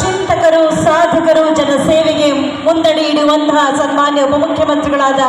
ಚಿಂತಕರು, ಸಾಧಕರು ಜನಸೇವೆಗೆ ಮುನ್ನಡೆ ಇಡುವಂತಹ ಸನ್ಮಾನ್ಯ ಉಪಮುಖ್ಯಮಂತ್ರಿಗಳಾದ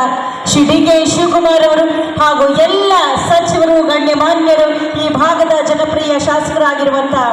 ಶ್ರೀ ಡಿ ಕೆ ಶಿವಕುಮಾರ್ ಅವರು ಹಾಗೂ ಎಲ್ಲ ಸಚಿವರು, ಗಣ್ಯಮಾನ್ಯರು ಈ ಭಾಗದ ಜನಪ್ರಿಯ ಶಾಸಕರಾಗಿರುವಂತಹ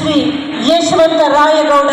ಶ್ರೀ ಯಶವಂತ ರಾಯಗೌಡ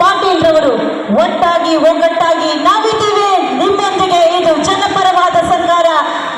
ಪಾಟೀಲ್ ರವರು ಒಟ್ಟಾಗಿ ಒಗ್ಗಟ್ಟಾಗಿ ನಾವಿದ್ದೇವೆ. ನಿಮ್ಮೊಂದಿಗೆ ಇದು ಜನಪರವಾದ ಸರ್ಕಾರ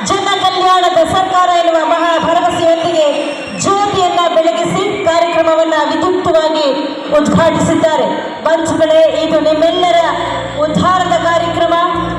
ಜನ ಕಲ್ಯಾಣದ ಸರ್ಕಾರ ಎನ್ನುವ ಮಹಾ ಭರವಸೆಯೊಂದಿಗೆ ಜ್ಯೋತಿಯನ್ನ ಬೆಳಗಿಸಿ ಕಾರ್ಯಕ್ರಮವನ್ನ ವಿದ್ಯುಕ್ತವಾಗಿ ಉದ್ಘಾಟಿಸಿದ್ದಾರೆ. ಬಂಧುಗಳೇ, ಇದು ನಿಮ್ಮೆಲ್ಲರ ಉದ್ಧಾರದ ಕಾರ್ಯಕ್ರಮ.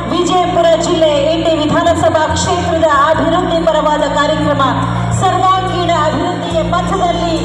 ವಿಜಯಪುರ ಜಿಲ್ಲೆ ಇಂಡಿ ವಿಧಾನಸಭಾ ಕ್ಷೇತ್ರದ ಅಭಿವೃದ್ಧಿ ಪರವಾದ ಕಾರ್ಯಕ್ರಮ. ಸರ್ವಾಂಗೀಣ ಅಭಿವೃದ್ಧಿಯ ಪಥದಲ್ಲಿ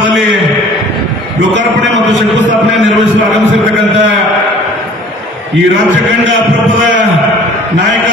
ಸಮಾರಂಭದಲ್ಲಿ ಲೋಕಾರ್ಪಣೆ ಮತ್ತು ಶಂಕುಸ್ಥಾಪನೆ ನಿರ್ವಹಿಸಲು ಆಗಮಿಸಿರ್ತಕ್ಕಂಥ ಈ ರಾಜ್ಯ ಕಂಡ ನಾಯಕ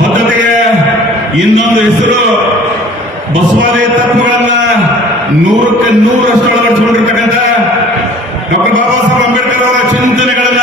ಬದ್ಧತೆಗೆ ಇನ್ನೊಂದು ಹೆಸರು ಬಸವಾದಿ ತತ್ವಗಳನ್ನ ನೂರಕ್ಕೆ ನೂರಷ್ಟು ಅಳವಡಿಸಿಕೊಂಡಿರ್ತಕ್ಕಂಥ ಡಾಕ್ಟರ್ ಬಾಬಾ ಸಾಹೇಬ್ ಅಂಬೇಡ್ಕರ್ ಅವರ ಚಿಂತನೆಗಳನ್ನ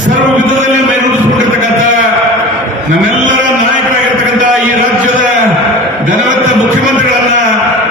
ಸರ್ವ ವಿಧದಲ್ಲಿ ಮೈಗೂಡಿಸಿಕೊಂಡಿರ್ತಕ್ಕಂಥ ನಮ್ಮೆಲ್ಲರ ನಾಯಕರಾಗಿರ್ತಕ್ಕಂಥ ಈ ರಾಜ್ಯದ ಘನವೆತ್ತ ಮುಖ್ಯಮಂತ್ರಿಗಳನ್ನ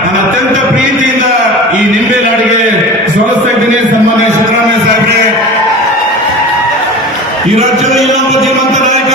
ನಾನು ಅತ್ಯಂತ ಪ್ರೀತಿಯಿಂದ ಈ ನಿಂಬೆ ನಾಡಿಗೆ ಸ್ವಾಗತಿಸ್ತಾ ಇದ್ದೀನಿ ಸನ್ಮಾನ್ಯ ಸಿದ್ದರಾಮಯ್ಯ ಸಾಹೇಬ್ರೆ ಈ ರಾಜ್ಯದ ಇನ್ನೊಬ್ಬ ಧೀಮಂತ ನಾಯಕ.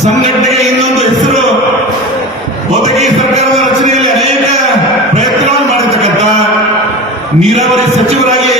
ಸಂಘಟನೆಗೆ ಇನ್ನೊಂದು ಹೆಸರು. ಒದಗಿ ಸರ್ಕಾರದ ರಚನೆಯಲ್ಲಿ ಅನೇಕ ಪ್ರಯತ್ನಗಳನ್ನು ಮಾಡಿರ್ತಕ್ಕಂಥ ನೀರಾವರಿ ಸಚಿವರಾಗಿ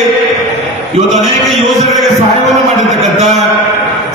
ಇವತ್ತು ಅನೇಕ ಯೋಜನೆಗಳಿಗೆ ಸಹಾಯವನ್ನು ಮಾಡಿರ್ತಕ್ಕಂಥ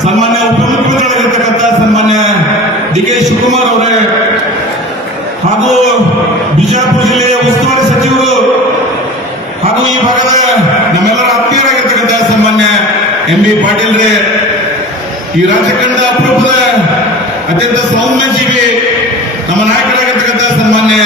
ಸನ್ಮಾನ್ಯ ಉಪಮುಖ್ಯಮಂತ್ರಿಗಳಾಗಿರ್ತಕ್ಕಂಥ ಸನ್ಮಾನ್ಯ ಡಿ ಕೆ ಶಿವಕುಮಾರ್ ಅವರೇ ಹಾಗೂ ಬಿಜಾಪುರ ಜಿಲ್ಲೆಯ ಉಸ್ತುವಾರಿ ಸಚಿವರು ಹಾಗೂ ಈ ಭಾಗದ ನಮ್ಮೆಲ್ಲರ ಆತ್ಮೀಯರಾಗಿರ್ತಕ್ಕಂಥ ಸನ್ಮಾನ್ಯ ಎಂ ಬಿ ಪಾಟೀಲ್ ರೇ ಈ ರಾಜಕಾರಣದ ಅಪರೂಪದ ಅತ್ಯಂತ ಸೌಮ್ಯ ಜೀವಿ ನಮ್ಮ ನಾಯಕರಾಗಿರ್ತಕ್ಕಂಥ ಸನ್ಮಾನ್ಯ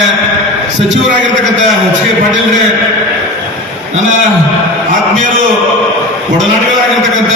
ಸಚಿವರಾಗಿರ್ತಕ್ಕಂಥ ಎಚ್ ಕೆ ಪಾಟೀಲ್ ರೇ, ನನ್ನ ಆತ್ಮೀಯರು ಒಡನಾಡಿಗಳಾಗಿರ್ತಕ್ಕಂಥ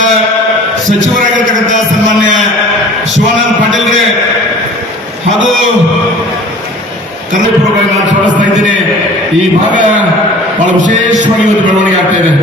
ಸಚಿವರಾಗಿರ್ತಕ್ಕಂಥ ಸನ್ಮಾನ್ಯ ಶಿವಾನಂದ್ ಪಾಟೀಲ್ ರೇ, ಹಾಗೂ ಕನ್ನಡಪುರವಾಗಿ ನಾನು ಸ್ಮರಿಸ್ತಾ ಇದ್ದೀನಿ. ಈ ಭಾಗ ಬಹಳ ವಿಶೇಷವಾಗಿ ಇವತ್ತು ಬೆಳವಣಿಗೆ ಆಗ್ತಾ ಇದೆ.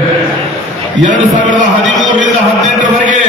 ಎರಡು ಸಾವಿರದ ಹದಿಮೂರರಿಂದ ಹದಿನೆಂಟರವರೆಗೆ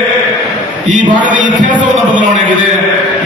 ಈ ಭಾಗದ ಇತಿಹಾಸವನ್ನು ಬದಲಾವಣೆ ಆಗಿದೆ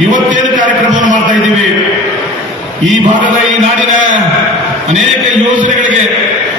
ಇವತ್ತೇನು ಕಾರ್ಯಕ್ರಮವನ್ನು ಮಾಡ್ತಾ ಇದ್ದೀವಿ? ಈ ಭಾಗದ ಈ ನಾಡಿನ ಅನೇಕ ಯೋಜನೆಗಳಿಗೆ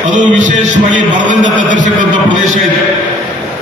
ಅದು ವಿಶೇಷವಾಗಿ ಬರದಿಂದ ತತ್ತರಿಸಿದಂತ ಪ್ರದೇಶ ಇದೆ.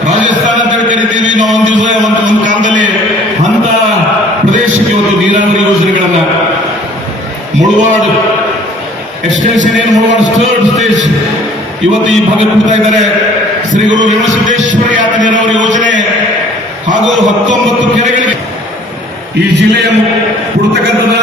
ರಾಜಸ್ಥಾನ ಅಂತ ಕರಿತೀವಿ ನಾವು ಒಂದು ದಿವಸ, ಒಂದು ಒಂದು ಕಾಲದಲ್ಲಿ ಅಂತ ಪ್ರದೇಶಕ್ಕೆ ಒಂದು ನೀರಾವರಿ ಯೋಜನೆಗಳನ್ನ. ಮುಳುವಾಡು ಎಕ್ಸ್ಟೆನ್ಷನ್ ಏನು ಮುಳುವಾಡು ಸ್ಟೇಟ್ ಇವತ್ತು ಈ ಭಾಗ ಕೊಡ್ತಾ ಇದ್ದಾರೆ. ಶ್ರೀ ಗುರು ರೇಣುಸಿದ್ದೇಶ್ವರ ಯಾತ್ರೆ ನೀರಾವರಿ ಯೋಜನೆ ಹಾಗೂ ಹತ್ತೊಂಬತ್ತು ಕೆರೆಗಳಿಗೆ ಈ ಜಿಲ್ಲೆಯ ಕೊಡ್ತಕ್ಕಂಥದ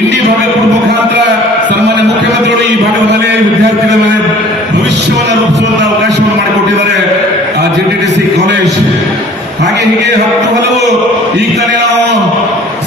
ಇಂಡಿ ಭಾಗದ ಮುಖಾಂತರ ಸನ್ಮಾನ್ಯ ಮುಖ್ಯಮಂತ್ರಿಗಳು ಈ ಭಾಗದ ಮೇಲೆ ವಿದ್ಯಾರ್ಥಿಗಳ ಮೇಲೆ ಭವಿಷ್ಯವನ್ನು ರೂಪಿಸುವಂತಹ ಅವಕಾಶವನ್ನು ಮಾಡಿಕೊಟ್ಟಿದ್ದಾರೆ ಆ ಸಿ ಕಾಲೇಜ್. ಹಾಗೆ ಹೀಗೆ ಹತ್ತು ಹಲವು ಈ ಕಡೆ ನಾವು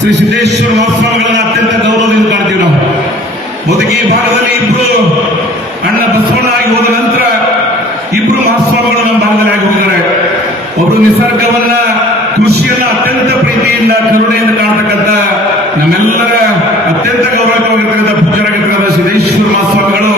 ಶ್ರೀ ಸಿದ್ದೇಶ್ವರ ಮಹಾಸ್ವಾಮಿಗಳನ್ನ ಅತ್ಯಂತ ಗೌರವದಿಂದ ಕಾಣ್ತೀವಿ ನಾವು. ಮೊದಲಿಗೆ ಈ ಭಾಗದಲ್ಲಿ ಇಬ್ರು ಅಣ್ಣ ಬಸವಣ್ಣ ಆಗಿ ಹೋದ ನಂತರ ಇಬ್ರು ಮಹಾಸ್ವಾಮಿಗಳು ಭಾಗದಲ್ಲಿ ಆಗಿ ಹೋಗಿದ್ದಾರೆ ಒಬ್ರು ನಿಸರ್ಗವನ್ನ ಕೃಷಿಯನ್ನ ಅತ್ಯಂತ ಪ್ರೀತಿಯಿಂದ, ಕರುಣೆಯಿಂದ ಕಾಣ್ತಕ್ಕಂಥ ನಮ್ಮೆಲ್ಲರ ಅತ್ಯಂತ ಗೌರವವಾಗಿರ್ತಕ್ಕಂಥ ಪೂಜಾರಾಗಿರ್ತಕ್ಕಂಥ ಸಿದ್ದೇಶ್ವರ ಮಹಾಸ್ವಾಮಿಗಳು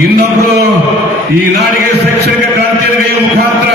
ಇನ್ನೊಬ್ರು ಈ ನಾಡಿಗೆ ಶೈಕ್ಷಣಿಕ ಕ್ರಾಂತಿಯನ್ನು ಕೈಯುವ ಮುಖಾಂತರ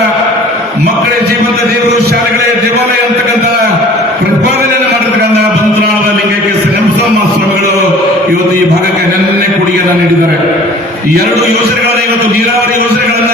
ಮಕ್ಕಳ ಜೀವನದ ದೇವರು ಶಾಲೆಗಳೇ ದೇವಾಲಯ ಅಂತಕ್ಕಂಥ ಪ್ರತಿಪಾದನೆಯನ್ನು ಮಾಡಿರ್ತಕ್ಕಂಥ ಬಂಧನಾಳದ ಲಿಂಗೈಕ್ಯ ಶ್ರೀ ಸ್ವಾಮಿಗಳು ಇವತ್ತು ಈ ಭಾಗಕ್ಕೆ ನೆನ್ನೆ ಕೊಡುಗೆಯನ್ನು ನೀಡಿದ್ದಾರೆ ಈ ಎರಡು ಯೋಜನೆಗಳನ್ನ ಇವತ್ತು ನೀರಾವರಿ ಯೋಜನೆಗಳನ್ನ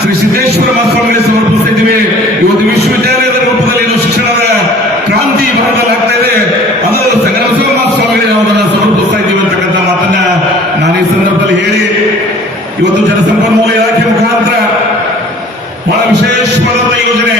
ಶ್ರೀ ಸಿದ್ದೇಶ್ವರ ಮಹಾಸ್ವಾಮಿಗಳಿಗೆ ಸಮರ್ಪಿಸ್ತಾ ಇದ್ದೀವಿ ಇವತ್ತು ವಿಶ್ವವಿದ್ಯಾಲಯದ ರೂಪದಲ್ಲಿ ಏನು ಶಿಕ್ಷಣದ ಕ್ರಾಂತಿ ಭಾರತದಲ್ಲಿ ಆಗ್ತಾ ಇದೆ ಅದು ಸಂಗ್ರಾಮಸಿಂಹ ಮಹಾಸ್ವಾಮಿಗಳಿಗೆ ನಾವು ಅದನ್ನ ಸಮರ್ಪಿಸ್ತಾ ಇದ್ದೀವಿ ಅಂತಕ್ಕಂಥ ಮಾತನ್ನ ನಾನು ಈ ಸಂದರ್ಭದಲ್ಲಿ ಹೇಳಿ ಇವತ್ತು ಜಲಸಂಪನ್ಮೂಲ ಇಲಾಖೆ ಮುಖಾಂತರ ಬಹಳ ವಿಶೇಷವಾದ ಯೋಜನೆ.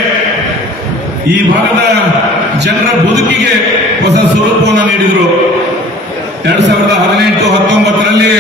ಈ ಭಾಗದ ಜನರ ಬದುಕಿಗೆ ಹೊಸ ಸ್ವರೂಪವನ್ನು ನೀಡಿದರು. ಎರಡ್ ಸಾವಿರದ ಹದಿನೆಂಟು, ಹತ್ತೊಂಬತ್ತರಲ್ಲಿ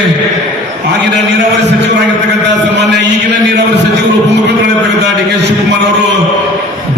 ಆಗಿನ ನೀರಾವರಿ ಸಚಿವರಾಗಿರ್ತಕ್ಕಂಥ ಸಾಮಾನ್ಯ ಈಗಿನ ನೀರಾವರಿ ಸಚಿವರು ಉಪಮುಖ್ಯಮಂತ್ರಿಗಳಿರ್ತಕ್ಕಂಥ ಡಿ ಕೆ ಶಿವಕುಮಾರ್ ಅವರು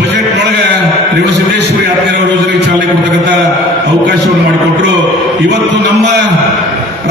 ಬಜೆಟ್ ಒಳಗೆ ರೇವಣ ಸಿದ್ದೇಶ್ವರಿ ಆತ್ಮೀಯ ಯೋಜನೆಗೆ ಚಾಲನೆ ಕೊಡ್ತಕ್ಕಂಥ ಅವಕಾಶವನ್ನು ಮಾಡಿಕೊಟ್ರು. ಇವತ್ತು ನಮ್ಮ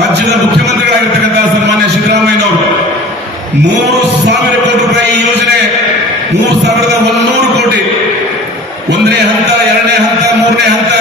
ರಾಜ್ಯದ ಮುಖ್ಯಮಂತ್ರಿಗಳಾಗಿರ್ತಕ್ಕಂಥ ಸನ್ಮಾನ್ಯ ಸಿದ್ದರಾಮಯ್ಯನವರು ಮೂರು ಸಾವಿರ ಕೋಟಿ ಮೂರು ಸಾವಿರದ ಒಂದೂರು ಕೋಟಿ. ಒಂದನೇ ಹಂತ, ಎರಡನೇ ಹಂತ, ಮೂರನೇ ಹಂತ,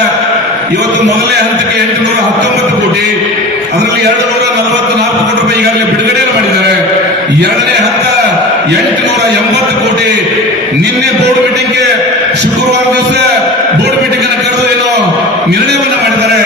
ಇವತ್ತು ಮೊದಲನೇ ಹಂತಕ್ಕೆ ಎಂಟುನೂರ ಹತ್ತೊಂಬತ್ತು ಕೋಟಿ. ಅದರಲ್ಲಿ ಎರಡು ನೂರ ನಲವತ್ತು ನಾಲ್ಕು ಕೋಟಿ ರೂಪಾಯಿ ಈಗಾಗಲೇ ಬಿಡುಗಡೆ ಮಾಡಿದ್ದಾರೆ. ಎರಡನೇ ಹಂತ, ಎಂಟುನೂರ ಎಂಬತ್ತು ಕೋಟಿ. ನಿನ್ನೆ ಬೋರ್ಡ್ ಮೀಟಿಂಗ್ಗೆ ಶುಕ್ರವಾರ ದಿವಸ ಬೋರ್ಡ್ ಮೀಟಿಂಗ್ ಅನ್ನು ಕರೆದು ಏನೋ ನಿರ್ಣಯವನ್ನ ಮಾಡಿದ್ದಾರೆ.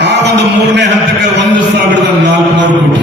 ಆ ಒಂದು ಮೂರನೇ ಹಂತಕ್ಕೆ ಒಂದು ಸಾವಿರದ ನಾಲ್ಕುನೂರು ಕೋಟಿ.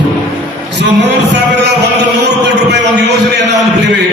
ಸೊ, ಮೂರು ಸಾವಿರದ ಒಂದು ನೂರು ಕೋಟಿ ರೂಪಾಯಿ ಒಂದು ಯೋಜನೆಯನ್ನು ಅಂತೀವಿ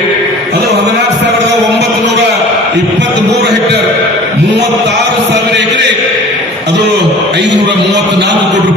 ಅದು ಹದಿನಾಲ್ಕು ಸಾವಿರದ ಒಂಬತ್ತು ನೂರ ಇಪ್ಪತ್ತ್ ಮೂರು ಹೆಕ್ಟೇರ್ ಮೂವತ್ತಾರು ಸಾವಿರ ಎಕರೆ ಅದು ಐದುನೂರ ಮೂವತ್ತ್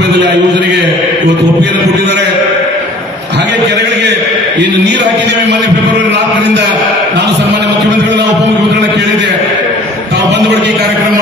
ರೂಪಾಯಿದಲ್ಲಿ ಆ ಯೋಜನೆಗೆ ಇವತ್ತು ಒಪ್ಪಿಗೆಯನ್ನು ಕೊಟ್ಟಿದ್ದಾರೆ. ಹಾಗೆ ಕೆರೆಗಳಿಗೆ ಇನ್ನು ನೀರು ಹಾಕಿದ್ದೇವೆ ಮೊನ್ನೆ ಫೆಬ್ರವರಿ ನಾಲ್ಕರಿಂದ ನಾನು ಸನ್ಮಾನ್ಯ ಮುಖ್ಯಮಂತ್ರಿಗಳನ್ನ ಉಪಮುಖ್ಯಮಂತ್ರಿಗಳನ್ನ ಕೇಳಿದೆ ತಾವು ಬಂದ ಬಳಿಕ ಈ ಕಾರ್ಯಕ್ರಮ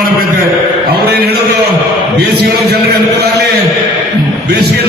ಅವ್ರು ಏನ್ ಹೇಳಿದ್ರು? ಬೇಸಿಗೆ ಜನರಿಗೆ ಅನುಕೂಲ ಆಗಲಿ. ಬೇಸಿಗೆ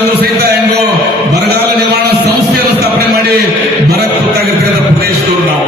ಬ್ರಿಟಿಷರ ಕಾಲದಲ್ಲೂ ಸಹಿತ ಹೆಂಗೋ ಬರಗಾಲ ನಿರ್ಮಾಣ ಸಂಸ್ಥೆಯನ್ನು ಸ್ಥಾಪನೆ ಮಾಡಿ ಬರ ತುತ್ತಾಗಿರ್ತಕ್ಕಂಥ ಪ್ರದೇಶದವರು ನಾವು.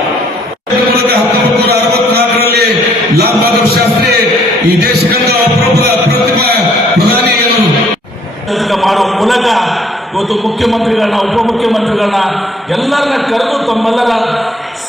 ಮೂಲಕ ಹತ್ತೊಂಬತ್ತು ನೂರ ಅರವತ್ನಾಲ್ಕರಲ್ಲಿ ಲಾಲ್ ಬಹದ್ದೂರ್ ಶಾಸ್ತ್ರಿ ಈ ದೇಶಕ್ಕೊಂದು ಅಪರೂಪದ ಅಪ್ರತಿಮ ಪ್ರಧಾನಿ ಏನು? ಕೆಲಸ ಮಾಡುವ ಮೂಲಕ ಇವತ್ತು ಮುಖ್ಯಮಂತ್ರಿಗಳನ್ನ, ಉಪಮುಖ್ಯಮಂತ್ರಿಗಳನ್ನ ಎಲ್ಲರನ್ನ ಕರೆದು ತಮ್ಮೆಲ್ಲರ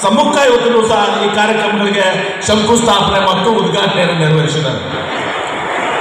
ಸಮ್ಮುಖ ಇವತ್ತು ಸಹ ಈ ಕಾರ್ಯಕ್ರಮಗಳಿಗೆ ಶಂಕುಸ್ಥಾಪನೆ ಮತ್ತು ಉದ್ಘಾಟನೆಯನ್ನು ನೆರವೇರಿಸಿದ್ದಾರೆ.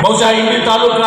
ಬಹುಶಃ ಇಂಡಿ ತಾಲೂಕಿನ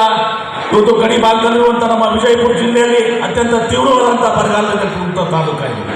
ಇವತ್ತು ಗಡಿ ಭಾಗದಲ್ಲಿರುವಂಥ ನಮ್ಮ ವಿಜಯಪುರ ಜಿಲ್ಲೆಯಲ್ಲಿ ಅತ್ಯಂತ ತೀವ್ರವಾದಂಥ ಬರಗಾಲದಲ್ಲಿರುವಂಥ ತಾಲೂಕಾಗಿದೆ.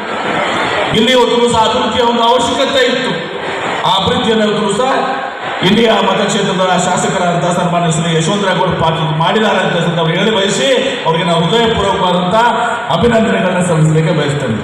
ಇಲ್ಲಿ ಒಂದು ಸಹ ಅಭಿವೃದ್ಧಿಯ ಒಂದು ಅವಶ್ಯಕತೆ ಇತ್ತು. ಆ ಅಭಿವೃದ್ಧಿಯನ್ನು ಇವತ್ತು ಸಹ ಇಲ್ಲಿಯ ಮತಕ್ಷೇತ್ರದ ಶಾಸಕರಾದಂಥ ಸನ್ಮಾನ್ಯ ಶ್ರೀ ಯಶವಂತರಾಗೌಡ ಪಾಟೀಲ್ ಮಾಡಿದ್ದಾರೆ ಅಂತ ಅವರು ಹೇಳಿ ಬಯಸಿ ಅವರಿಗೆ ನಾವು ಹೃದಯಪೂರ್ವಕವಾದಂಥ ಅಭಿನಂದನೆಗಳನ್ನು ಸಲ್ಲಿಸಲಿಕ್ಕೆ ಬಯಸ್ತೇನೆ.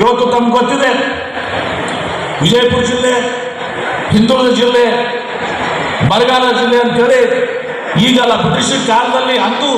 ಇವತ್ತು ತಮ್ಗೆ ಗೊತ್ತಿದೆ, ವಿಜಯಪುರ ಜಿಲ್ಲೆ, ಹಿಂದುಳಿದ ಜಿಲ್ಲೆ ಬರಗಾಲ ಜಿಲ್ಲೆ ಅಂತೇಳಿ ಈಗಲ್ಲ ಬ್ರಿಟಿಷ್ ಕಾಲದಲ್ಲಿ ಅಂತೂ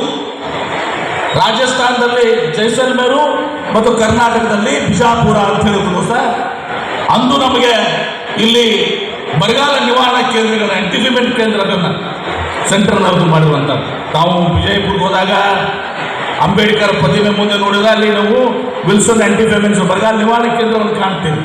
ರಾಜಸ್ಥಾನದಲ್ಲಿ ಜೈಸಲ್ಮೇರು ಮತ್ತು ಕರ್ನಾಟಕದಲ್ಲಿ ಬಿಜಾಪುರ ಅಂತ ಹೇಳಿದ್ರು ಸರ್. ಅಂದು ನಮಗೆ ಇಲ್ಲಿ ಬರಗಾಲ ನಿವಾರಣಾ ಕೇಂದ್ರಗಳ ಎಂಟಿಫಿಮೆಂಟ್ ಕೇಂದ್ರಗಳನ್ನು ಅವರು ಮಾಡಿರುವಂಥದ್ದು. ತಾವು ವಿಜಯಪುರಕ್ಕೆ ಹೋದಾಗ ಅಂಬೇಡ್ಕರ್ ಪ್ರತಿಮೆ ಮುಂದೆ ನೋಡಿದ್ರೆ ಅಲ್ಲಿ ನಾವು ವಿಲ್ಸನ್ ಆಂಟಿಫೆಮೆನ್ಸ್ ಬರಗಾಲ ನಿವಾರಣಾ ಕೇಂದ್ರವನ್ನು ಕಾಣ್ತೀವಿ.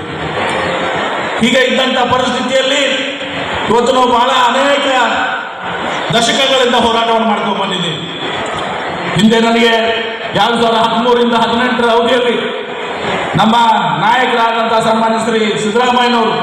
ಹೀಗೆ ಇದ್ದಂಥ ಪರಿಸ್ಥಿತಿಯಲ್ಲಿ ಇವತ್ತು ನಾವು ಬಹಳ ಅನೇಕ ದಶಕಗಳಿಂದ ಹೋರಾಟವನ್ನು ಮಾಡ್ಕೊಂಡು ಬಂದಿದ್ದೀನಿ. ಹಿಂದೆ ನನಗೆ ಎರಡು ಸಾವಿರದ ಹದಿಮೂರಿಂದ ಹದಿನೆಂಟರ ಅವಧಿಯಲ್ಲಿ ನಮ್ಮ ನಾಯಕರಾದಂಥ ಸನ್ಮಾನ್ಯ ಶ್ರೀ ಸಿದ್ದರಾಮಯ್ಯನವರು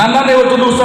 ನನ್ನನ್ನು ಇವತ್ತು ದಿವಸ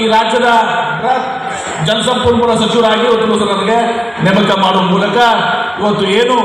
ಈ ರಾಜ್ಯದ ಜಲಸಂಪನ್ಮೂಲ ಸಚಿವರಾಗಿ ಇವತ್ತು ದಿವಸ ನನಗೆ ನೇಮಕ ಮಾಡುವ ಮೂಲಕ ಇವತ್ತು ಏನು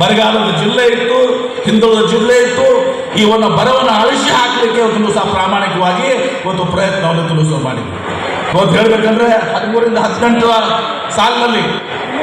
ಬರಗಾಲದ ಜಿಲ್ಲೆ ಇತ್ತು, ಹಿಂದುಳಿದ ಜಿಲ್ಲೆ ಇತ್ತು, ಈ ಒಂದು ಬರವನ್ನು ಅಳಿಸಿ ಹಾಕಲಿಕ್ಕೆ ಇವತ್ತು ದಿವಸ ಪ್ರಾಮಾಣಿಕವಾಗಿ ಒಂದು ಪ್ರಯತ್ನವನ್ನು ತಿಳಿಸುವ ಮಾಡಿದ್ವಿ. ಇವತ್ತು ಹೇಳ್ಬೇಕಂದ್ರೆ ಹದಿಮೂರಿಂದ ಹದಿನೆಂಟು ಸಾಲಿನಲ್ಲಿ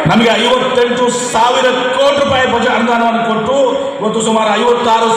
ನಮಗೆ ಐವತ್ತೆಂಟು ಸಾವಿರ ಕೋಟಿ ರೂಪಾಯಿ ಬಜೆಟ್ ಅನುದಾನವನ್ನು ಕೊಟ್ಟು ಇವತ್ತು ಸುಮಾರು ಐವತ್ತಾರು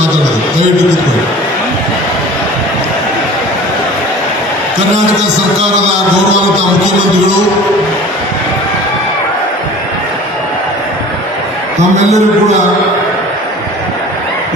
ನಾನು ಕರ್ನಾಟಕ ಸರ್ಕಾರದ ಮುಖ್ಯಮಂತ್ರಿಗಳು ಕೂಡ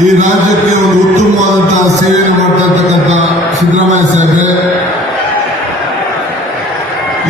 ಈ ರಾಜ್ಯಕ್ಕೆ ಒಂದು ಉತ್ತಮವಾದಂತಹ ಸೇವೆಯನ್ನು ಮಾಡ್ತಾ ಇರ್ತಕ್ಕಂಥ ಸಿದ್ದರಾಮಯ್ಯ ಸಾಹೇಬ್ರೆ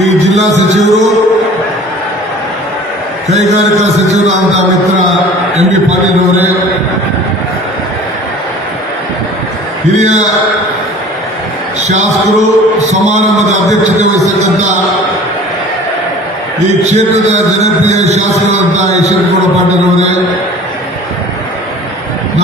ಈ ಜಿಲ್ಲಾ ಸಚಿವರು, ಕೈಗಾರಿಕಾ ಸಚಿವರಾದ ಮಿತ್ರ ಎಂ ಬಿ ಪಾಟೀಲ್ ಅವರೇ, ಹಿರಿಯ ಶಾಸಕರು, ಸಮಾರಂಭದ ಅಧ್ಯಕ್ಷತೆ ವಹಿಸತಕ್ಕಂಥ ಈ ಕ್ಷೇತ್ರದ ಜನಪ್ರಿಯ ಶಾಸಕರಾದಂತಹ ಶಂಕರ ಪಾಟೀಲ್ ಅವರೇ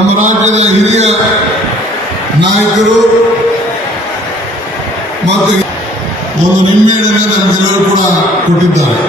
ನಮ್ಮ ರಾಜ್ಯದ ಹಿರಿಯ ನಾಯಕರು ಮತ್ತು ಒಂದು ನಿಮ್ಮೇಳನೆ ನಮಗೆಲ್ಲರೂ ಕೂಡ ಕೊಟ್ಟಿದ್ದಾರೆ.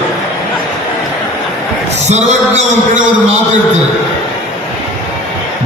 ಸರ್ವಜ್ಞ ಒಂದು ಕಡೆ ಒಂದು ಮಾತಾಡ್ತಾರೆ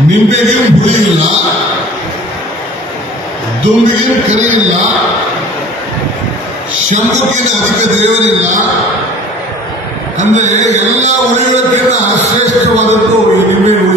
ನಿಂಬೆಗೆ ಹುಳಿ ಇಲ್ಲ, ದುಂಬಿಗಿನ್ ಕರೆ ಇಲ್ಲ ಶಂಭುಕಿನ ಅಧಿಕ ದೇವರಿಲ್ಲ ಅಂದ್ರೆ ಎಲ್ಲ ಹುಳಿಗಳಕ್ಕಿಂತ ಶ್ರೇಷ್ಠವಾದದ್ದು ಈ ನಿಂಬೆ ಹುಳಿ.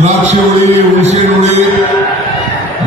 ಅಂತೆ ದ್ರಾಕ್ಷಿ ಹುಳಿ ಹುಣಸೆ ಹುಳಿ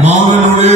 ಮಾವಿನ ಹುಳಿ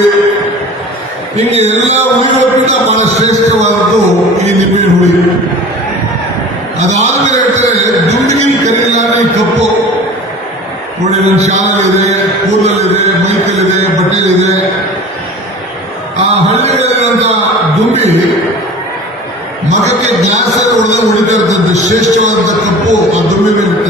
ಹಿಂಗೆ ಎಲ್ಲ ಹುಳಿಗಳಕ್ಕಿಂತ ಬಹಳ ಶ್ರೇಷ್ಠವಾದದ್ದು ಈ ನಿಂಬೆ ಹುಳಿ ಅದಾದ್ಮೇಲೆ ಹೇಳ್ತಾರೆ ದುಂಬಿಗಿನ ಕರಿಯಿಲ್ಲ ಅಂದ್ರೆ ಈ ಕಪ್ಪು ನೋಡಿ ನನ್ನ ಶಾಲಲ್ಲಿದೆ ಕೂದಲಿದೆ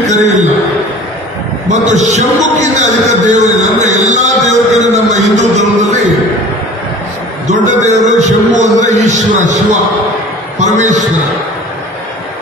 ದುಂಬಿಗೇನು ಇಲ್ಲ ಮತ್ತು ಶಂಭುಕ್ಕಿಂತ ಅಧಿಕ ದೇವರು ಅಂದ್ರೆ ಎಲ್ಲಾ ದೇವರುಗಳು ನಮ್ಮ ಹಿಂದೂ ಧರ್ಮದಲ್ಲಿ ದೊಡ್ಡ ದೇವರು ಶಂಭು ಅಂದ್ರೆ ಈಶ್ವರ, ಶಿವ, ಪರಮೇಶ್ವರ.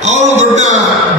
ಅವರು ದೊಡ್ಡ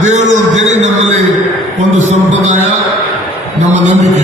ದೇವರು ಅಂತೇಳಿ ನಮ್ಮಲ್ಲಿ ಒಂದು ಸಂಪ್ರದಾಯ ನಮ್ಮ ನಂಬಿಕೆ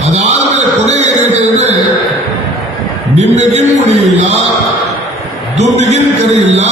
ಅದಾದ್ಮೇಲೆ ಕೊನೆಗೆ ಏನ್ ಹೇಳ್ತಾರೆ ಅಂದ್ರೆ ನಿಮ್ಮೆಗಿನ್ ಮುಡಿಯಿಲ್ಲ ದುಂಬಿಗಿನ್ ಕರಿಯಿಲ್ಲ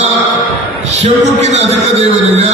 ಶಂಭುಕಿನ ಅಧಿಕ ದೇವರಿಲ್ಲ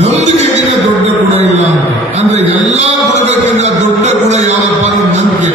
ನಂಬಿಕೆಗಿಂತ ದೊಡ್ಡ ಗುಣ ಇಲ್ಲ ಅಂತ ಅಂದ್ರೆ ಎಲ್ಲಾ ಗುಣಗಳಿಗಿಂತ ದೊಡ್ಡ ಗುಣ ಯಾವಪ್ಪ ಅಂದ್ರೆ ನಂಬಿಕೆ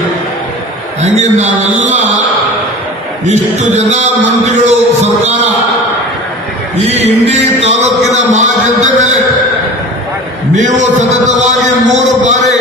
ಹಂಗೆ ನಾವೆಲ್ಲ ಇಷ್ಟು ಜನ ಮಂತ್ರಿಗಳು ಸರ್ಕಾರ ಈ ಇಂಡಿ ತಾಲೂಕಿನ ಮಹಾಜನತೆ ಮೇಲೆ ನೀವು ಸತತವಾಗಿ ಮೂರು ಬಾರಿ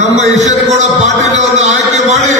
ನಮ್ಮ ಈಶ್ವರಗೌಡ ಪಾಟೀಲ್ ಅವರನ್ನು ಆಯ್ಕೆ ಮಾಡಿ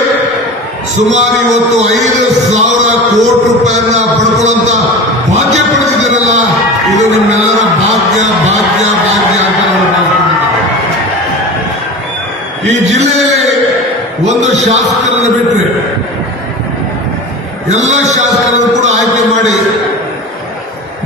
ಸುಮಾರು ಇವತ್ತು ಐದು ಸಾವಿರ ಕೋಟಿ ರೂಪಾಯಿಯನ್ನ ಪಡ್ಕೊಳ್ಳುವಂತ ಭಾಗ್ಯ ಪಡೆದಿದ್ದೀರಲ್ಲ, ಇದು ನಿಮ್ಮೆಲ್ಲರ ಭಾಗ್ಯ ಭಾಗ್ಯ ಭಾಗ್ಯ ಅಂತ ನಾನು ಈ ಜಿಲ್ಲೆಯಲ್ಲಿ ಒಂದು ಶಾಸಕರನ್ನು ಬಿಟ್ಟರೆ ಎಲ್ಲ ಶಾಸಕರನ್ನು ಕೂಡ ಆಯ್ಕೆ ಮಾಡಿ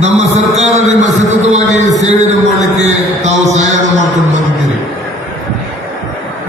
ನಮ್ಮ ಸರ್ಕಾರ ನಿಮ್ಮ ಸತತವಾಗಿ ಸೇವೆಯನ್ನು ಮಾಡಲಿಕ್ಕೆ ತಾವು ಸಹಾಯ ಮಾಡ್ಕೊಂಡು ಬಂದಿದ್ದೀರಿ.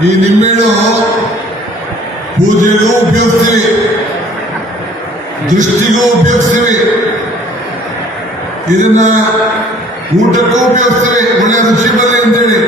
ಈ ನಿಮ್ಮೆಣ್ಣು ಪೂಜೆಗೂ ಉಪಯೋಗಿಸ್ತೀವಿ ದೃಷ್ಟಿಗೂ ಉಪಯೋಗಿಸ್ತೀವಿ ಇದನ್ನ ಊಟಕ್ಕೂ ಉಪಯೋಗಿಸ್ತೀವಿ ಒಳ್ಳೆಯ ರುಚಿ ಬರಲಿ ಅಂತೇಳಿ.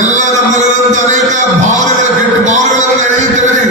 ಎಲ್ಲ ನಮ್ಮಗಳಂತ ಅನೇಕ ಭಾವನೆಗಳ ಕೆಟ್ಟ ಭಾವನೆಗಳನ್ನು ಎಳೆಯುತ್ತೇವೆ.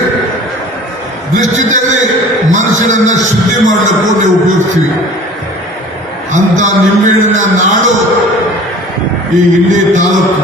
ದೃಷ್ಟಿ ತೆಗೆದು ಮನುಷ್ಯನನ್ನ ಶುದ್ಧಿ ಮಾಡಲಿಕ್ಕೂ ನೀವು ಉಪಯೋಗಿಸ್ತೀವಿ ಅಂತ ನಿಂಬೆಹಣ್ಣಿನ ನಾಡು ಈ ಇಲ್ಲಿ ತಾಲೂಕು.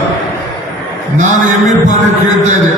ನಾನು ಎಮ್ಮಿ ಪಾಟಿಗೆ ಕೇಳ್ತಾ ಇದ್ದೆ.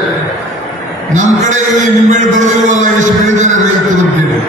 ನಮ್ಮ ಕಡೆ ಈ ನಿಂಬೆಹಣ್ಣು ಬರೆದಿರುವಲ್ಲ ಎಷ್ಟು ಬೆಳೆದಾರೆ ರೈತರು ಅಂತೇಳಿ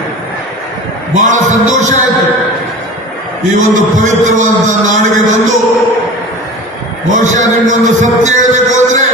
ಬಹಳ ಸಂತೋಷ ಆಯಿತು. ಈ ಒಂದು ಪವಿತ್ರವಾದಂತಹ ನಾಡಿಗೆ ಬಂದು ಬಹುಶಃ ನಿಮ್ಮೊಂದು ಸತ್ಯ ಹೇಳಬೇಕು ಅಂದ್ರೆ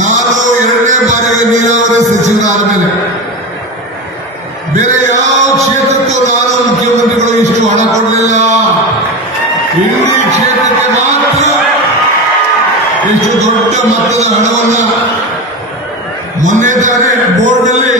ನಾನು ಎರಡನೇ ಬಾರಿಗೆ ನೀರಾವರಿ ಸಚಿವರಾದ ಮೇಲೆ ಇಷ್ಟು ಹಣ ಕೊಡಲಿಲ್ಲ. ಇಡೀ ಕ್ಷೇತ್ರಕ್ಕೆ ಮಾತ್ರ ಇಷ್ಟು ದೊಡ್ಡ ಮೊತ್ತದ ಹಣವನ್ನ ಮೊನ್ನೆ ತಾನೇ ಬೋರ್ಡ್ನಲ್ಲಿ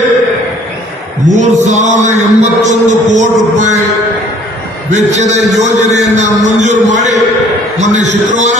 ಮೂರು ಸಾವಿರದ ಎಂಬತ್ತೊಂದು ಕೋಟಿ ರೂಪಾಯಿ ವೆಚ್ಚದ ಯೋಜನೆಯನ್ನ ಮಂಜೂರು ಮಾಡಿ ಮೊನ್ನೆ ಶುಕ್ರವಾರ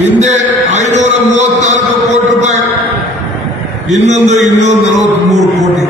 ಹಿಂದೆ ಐನೂರ ಮೂವತ್ತಾರು ಕೋಟಿ ರೂಪಾಯಿ, ಇನ್ನೊಂದು ಇನ್ನೂರ ನಲವತ್ಮೂರು ಕೋಟಿ.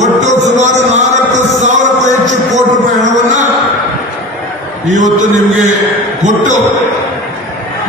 ಒಟ್ಟು ಸುಮಾರು ನಾಲ್ಕು ಸಾವಿರಕ್ಕೂ ಹೆಚ್ಚು ಕೋಟಿ ರೂಪಾಯಿ ಹಣವನ್ನ ಇವತ್ತು ನಿಮಗೆ ಕೊಟ್ಟು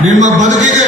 ನಿಮ್ಮ ಬದುಕಿಗೆ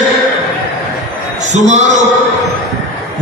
ಸುಮಾರು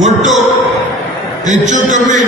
ಒಟ್ಟು ಹೆಚ್ಚು ಕಮ್ಮಿ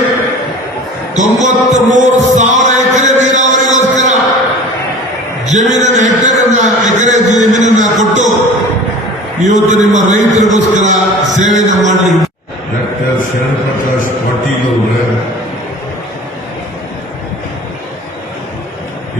ತೊಂಬತ್ತು ಮೂರು ಸಾವಿರ ಎಕರೆ ನೀರಾವರಿಗೋಸ್ಕರ ಜಮೀನನ್ನು ಹೆಕ್ಟೇರನ್ನ ಎಕರೆ ಜಮೀನನ್ನ ಕೊಟ್ಟು ಇವತ್ತು ನಿಮ್ಮ ರೈತರಿಗೋಸ್ಕರ ಸೇವೆಯನ್ನು ಮಾಡಲಿ ಡಾಕ್ಟರ್ ಶರಣ್ ಪ್ರಕಾಶ್ ಪಾಟೀಲ್ ಅವರ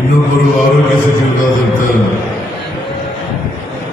ಇನ್ನೊಬ್ಬರು ಆರೋಗ್ಯ ಸಚಿವರಾದಂಥ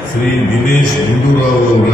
ಶ್ರೀ ದಿನೇಶ್ ಗುಂಡೂರಾವ್ ಅವರ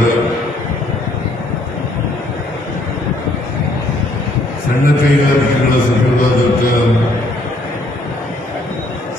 ಸಣ್ಣ ಕೈಗಾರಿಕೆಗಳ ಸಚಿವರಾದಂಥ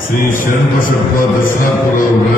ಶ್ರೀ ಶರಣಬಸಪ್ಪ ದರ್ಶನಾಪುರ ಅವರ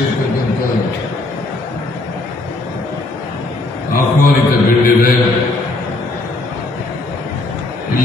ಇರ್ತಕ್ಕಂಥ ಆಹ್ವಾನಿತ ಗಣ್ಯರೇ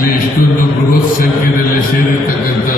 ಇಲ್ಲಿ ಇಷ್ಟೊಂದು ಬೃಹತ್ ಸಂಖ್ಯೆಯಲ್ಲಿ ಸೇರಿರ್ತಕ್ಕಂಥ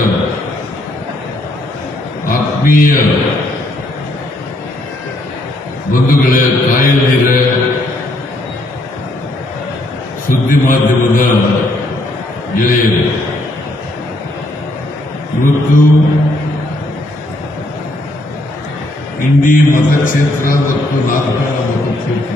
ಆತ್ಮೀಯ ಬಂಧುಗಳೇ, ತಾಯಂದಿರೇ, ಸುದ್ದಿ ಮಾಧ್ಯಮದ ಗೆಳೆಯರು, ಇವತ್ತು ಇಂಡಿ ಮತಕ್ಷೇತ್ರ ಮತ್ತು ನಾಲ್ಕಾಳ ಮತಕ್ಷೇತ್ರ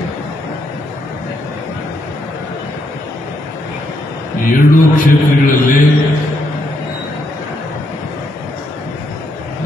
ಈ ಎರಡೂ ಕ್ಷೇತ್ರಗಳಲ್ಲಿ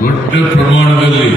ದೊಡ್ಡ ಪ್ರಮಾಣದಲ್ಲಿ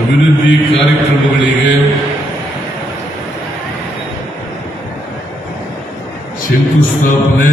ಅಭಿವೃದ್ಧಿ ಕಾರ್ಯಕ್ರಮಗಳಿಗೆ ಶಂಕುಸ್ಥಾಪನೆ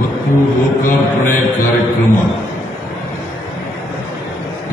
ಮತ್ತು ಲೋಕಾರ್ಪಣೆ ಕಾರ್ಯಕ್ರಮ.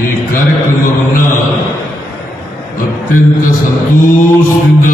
ಈ ಕಾರ್ಯಕ್ರಮವನ್ನು ಅತ್ಯಂತ ಸಂತೋಷದಿಂದ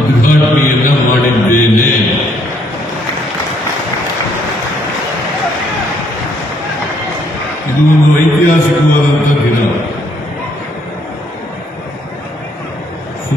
ಉದ್ಘಾಟನೆಯನ್ನ ಮಾಡಿದ್ದೇನೆ. ಇದು ಒಂದು ಐತಿಹಾಸಿಕವಾದಂಥ ದಿನ.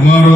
ಸುಮಾರು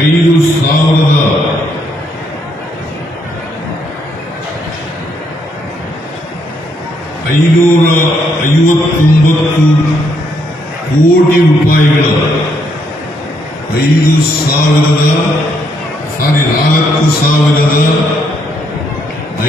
ಐದು ಸಾವಿರದ ಐನೂರ ಐವತ್ತೊಂಬತ್ತು ಕೋಟಿ ರೂಪಾಯಿಗಳ ಐದು ಸಾವಿರದ, ಸಾರಿ ನಾಲ್ಕು ಸಾವಿರದ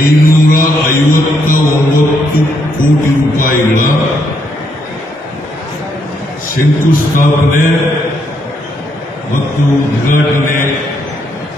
ಐನೂರ ಐವತ್ತ ಒಂಬತ್ತು ಕೋಟಿ ರೂಪಾಯಿಗಳ ಶಂಕುಸ್ಥಾಪನೆ ಮತ್ತು ಉದ್ಘಾಟನೆ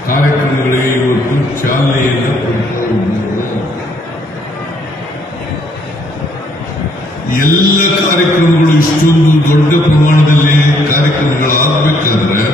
ಕಾರ್ಯಕ್ರಮಗಳಿಗೆ ಇವತ್ತು ಚಾಲನೆಯನ್ನು ಕೊಡ್ತಾ ಇದ್ದೇವೆ ಎಲ್ಲ ಕಾರ್ಯಕ್ರಮಗಳು ಇಷ್ಟೊಂದು ದೊಡ್ಡ ಪ್ರಮಾಣದಲ್ಲಿ ಕಾರ್ಯಕ್ರಮಗಳಾಗಬೇಕಾದ್ರೆ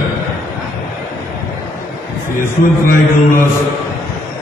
ಯಶವಂತರಾಯಗೌಡ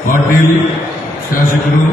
ಪಾಟೀಲ್ ಶಾಸಕರು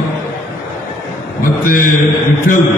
ಮತ್ತೆ ವಿಠಲ್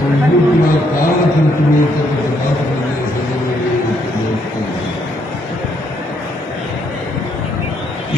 ಹೇಳ್ತಾ ಇದ್ದಾರೆ.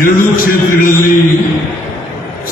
ಎರಡೂ ಕ್ಷೇತ್ರಗಳಲ್ಲಿ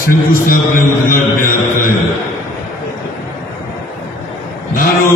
ಶಂಕುಸ್ಥಾಪನೆ ಉದ್ಘಾಟನೆ ಆಗ್ತಾ ಇದೆ. ನಾನು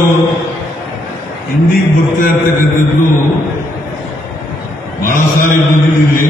ಇಂದಿಗೆ ಬರ್ತಾ ಇರ್ತಕ್ಕಂಥದ್ದು ಬಹಳ ಸಾರಿ ಬಂದಿದ್ದೀನಿ.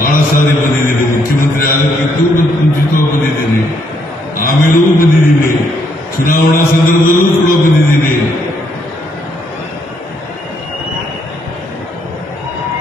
ಬಹಳ ಸಾರಿ ಬಂದಿದ್ದೀನಿ. ಮುಖ್ಯಮಂತ್ರಿ ಆಗಕ್ಕಿಂತ ಮತ್ತು ಮುಂಚಿತವಾಗಿ ಬಂದಿದ್ದೀನಿ. ಆಮೇಲೂ ಬಂದಿದ್ದೀನಿ. ಚುನಾವಣಾ ಸಂದರ್ಭದಲ್ಲೂ ಕೂಡ ಬಂದಿದ್ದೀನಿ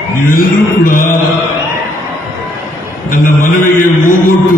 ನೀವೆಲ್ಲರೂ ಕೂಡ ನನ್ನ ಮನವಿಗೆ ಹೋಗೊಟ್ಟು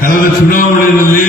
ಕಳೆದ ಚುನಾವಣೆಯಲ್ಲಿ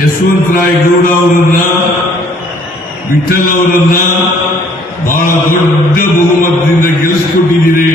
ಯಶವಂತರಾಯ ಗೌಡ ಅವರನ್ನ, ವಿಠಲ್ ಅವರನ್ನ ಬಹಳ ದೊಡ್ಡ ಬಹುಮತದಿಂದ ಗೆಲ್ಲಿಸ್ಕೊಟ್ಟಿದ್ದೀರಿ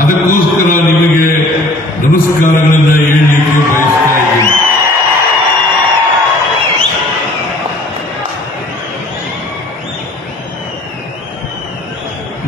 ಅದಕ್ಕೋಸ್ಕರ ನಿಮಗೆ ನಮಸ್ಕಾರಗಳನ್ನ ಹೇಳಲಿಕ್ಕೆ ಬಯಸ್ತಾ ಇದ್ದೀನಿ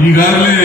ಈಗಾಗಲೇ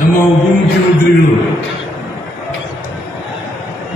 ನಮ್ಮ ಉಪಮುಖ್ಯಮಂತ್ರಿಗಳು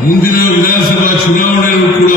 ಮುಂದಿನ ವಿಧಾನಸಭಾ ಚುನಾವಣೆಯಲ್ಲೂ ಕೂಡ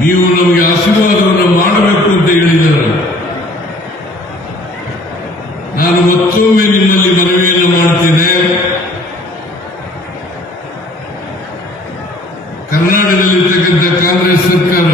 ನೀವು ನಮಗೆ ಆಶೀರ್ವಾದವನ್ನು ಮಾಡಬೇಕು ಅಂತ ಹೇಳಿದ್ದಾರೆ ನಾನು ಮತ್ತೊಮ್ಮೆ ನಿಮ್ಮಲ್ಲಿ ಮನವಿಯನ್ನು ಮಾಡ್ತೇನೆ ಕರ್ನಾಟಕದಲ್ಲಿರ್ತಕ್ಕಂಥ ಕಾಂಗ್ರೆಸ್ ಸರ್ಕಾರ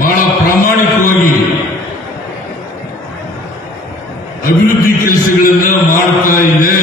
ಬಹಳ ಪ್ರಾಮಾಣಿಕವಾಗಿ ಅಭಿವೃದ್ಧಿ ಕೆಲಸಗಳನ್ನ ಮಾಡ್ತಾ ಇದೆ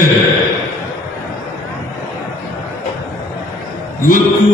ಇವತ್ತು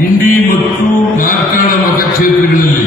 ಇಂಡಿ ಮತ್ತು ಕಾರ್ಕಳ ಮತಕ್ಷೇತ್ರಗಳಲ್ಲಿ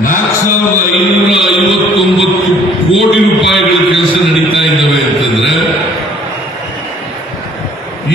ನಾಲ್ಕು ಸಾವಿರದ ಐನೂರ ಐವತ್ತೊಂಬತ್ತು ಕೋಟಿ ರೂಪಾಯಿಗಳ ಕೆಲಸ ನಡೀತಾ ಇದ್ದಾವೆ ಅಂತಂದ್ರೆ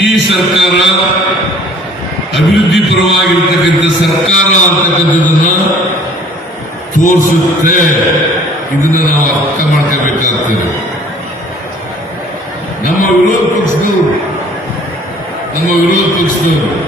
ಈ ಸರ್ಕಾರ ಅಭಿವೃದ್ಧಿ ಪರವಾಗಿರ್ತಕ್ಕಂಥ ಸರ್ಕಾರ ಅಂತಕ್ಕಂಥದ್ದನ್ನ ತೋರಿಸುತ್ತೆ. ಇದನ್ನ ನಾವು ಅರ್ಥ ಮಾಡ್ಕೋಬೇಕಾಗ್ತದೆ. ನಮ್ಮ ವಿರೋಧ ಪಕ್ಷದವರು ನಮ್ಮ ವಿರೋಧ ಪಕ್ಷದವರು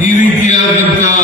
ಈ ರೀತಿಯಾದಂತಹ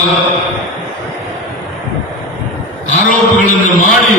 ಆರೋಪಗಳನ್ನು ಮಾಡಿ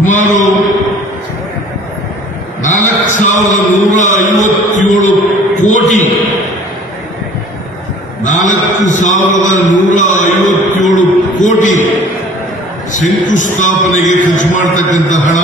ಸುಮಾರು ನಾಲ್ಕು ಸಾವಿರದ ನೂರ ಐವತ್ತೇಳು ಕೋಟಿ, ನಾಲ್ಕು ಸಾವಿರದ ನೂರ ಐವತ್ತೇಳು ಕೋಟಿ ಶಂಕುಸ್ಥಾಪನೆಗೆ ಖರ್ಚು ಮಾಡತಕ್ಕಂಥ ಹಣ.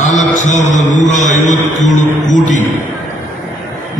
ನಾಲ್ಕು ಸಾವಿರದ ನೂರ ಐವತ್ತೇಳು ಕೋಟಿ.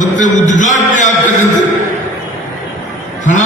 ಮತ್ತೆ ಉದ್ಘಾಟನೆ ಆಗ್ತಕ್ಕಂಥ ಹಣ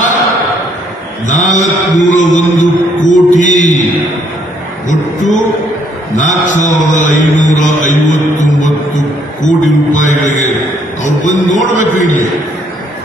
ನಾಲ್ಕು ನೂರ ಒಂದು